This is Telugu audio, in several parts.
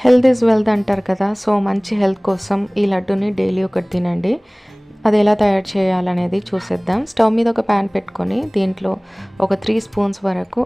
హెల్త్ ఈజ్ వెల్త్ అంటారు కదా సో మంచి హెల్త్ కోసం ఈ లడ్డుని డైలీ ఒకటి తినండి. అది ఎలా తయారు చేయాలనేది చూసేద్దాం. స్టవ్ మీద ఒక ప్యాన్ పెట్టుకొని దీంట్లో ఒక త్రీ స్పూన్స్ వరకు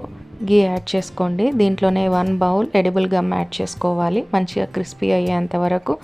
గీ యాడ్ చేసుకోండి. దీంట్లోనే one bowl edible gum add చేసుకోవాలి. మంచిగా క్రిస్పీ అయ్యేంత వరకు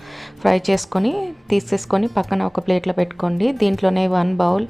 ఫ్రై చేసుకొని తీసేసుకొని పక్కన ఒక ప్లేట్లో పెట్టుకోండి. దీంట్లోనే వన్ బౌల్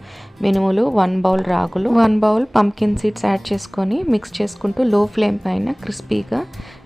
మినుములు వన్ బౌల్ రాగులు one bowl pumpkin seeds add చేసుకొని మిక్స్ చేసుకుంటూ లో ఫ్లేమ్ పైన క్రిస్పీగా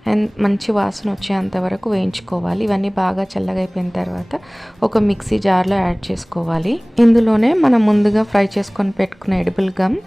అండ్ మంచి వాసన వచ్చేంత వరకు వేయించుకోవాలి. ఇవన్నీ బాగా చల్లగా అయిపోయిన తర్వాత ఒక మిక్సీ జార్లో యాడ్ చేసుకోవాలి. ఇందులోనే మనం ముందుగా ఫ్రై చేసుకొని పెట్టుకున్న ఎడిబుల్ గమ్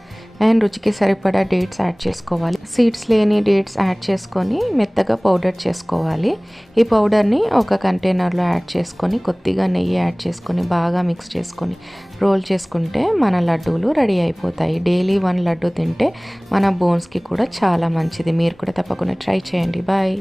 అండ్ రుచికి సరిపడా డేట్స్ యాడ్ చేసుకోవాలి. సీడ్స్ లేని డేట్స్ యాడ్ చేసుకొని మెత్తగా పౌడర్ చేసుకోవాలి. ఈ పౌడర్ని ఒక కంటైనర్లో యాడ్ చేసుకొని కొద్దిగా నెయ్యి యాడ్ చేసుకొని బాగా మిక్స్ చేసుకొని రోల్ చేసుకుంటే మన లడ్డూలు రెడీ అయిపోతాయి. డైలీ వన్ లడ్డు తింటే మన బోన్స్కి కూడా చాలా మంచిది. మీరు కూడా తప్పకుండా ట్రై చేయండి. బాయ్.